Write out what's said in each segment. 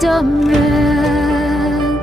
tâm rừng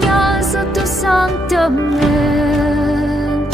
nhờ sao tu sang tâm rừng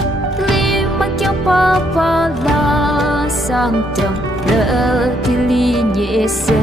li mà kéo pa pa la sang tâm lỡ thì li nhẹ sơ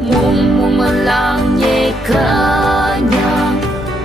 mùng mùng mà lang nhẹ cả nhà.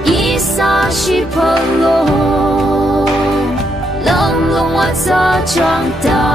Isa shi pa lo lòng lòng hoa sa trang ta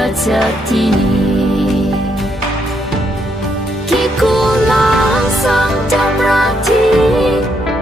tâm ra ti Kikulang sang tamrati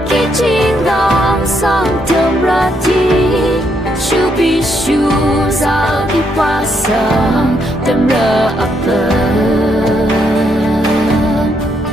Kichilang sang tamrati Shubi shu za di pasang tamra apa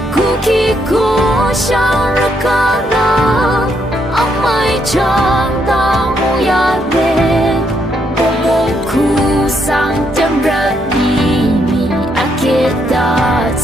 Kukiku sang shang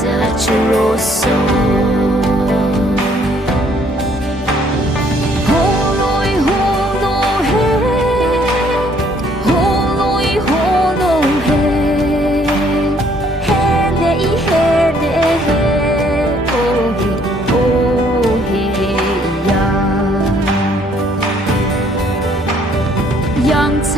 such a lost soul.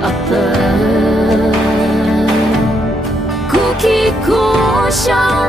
apa ku syar